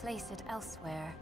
place it elsewhere.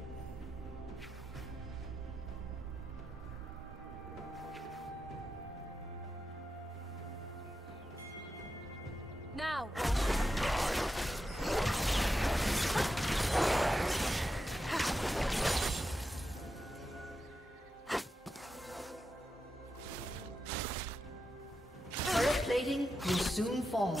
Plating will soon fall.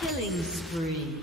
Killing spree.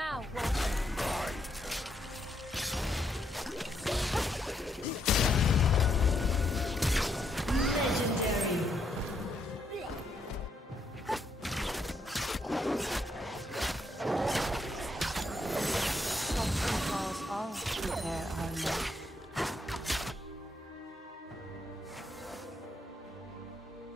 Now, Legendary.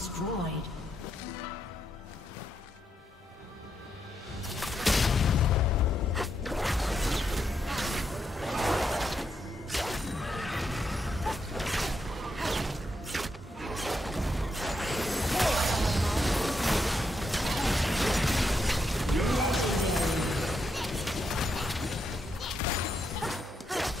destroyed.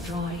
Destroyed.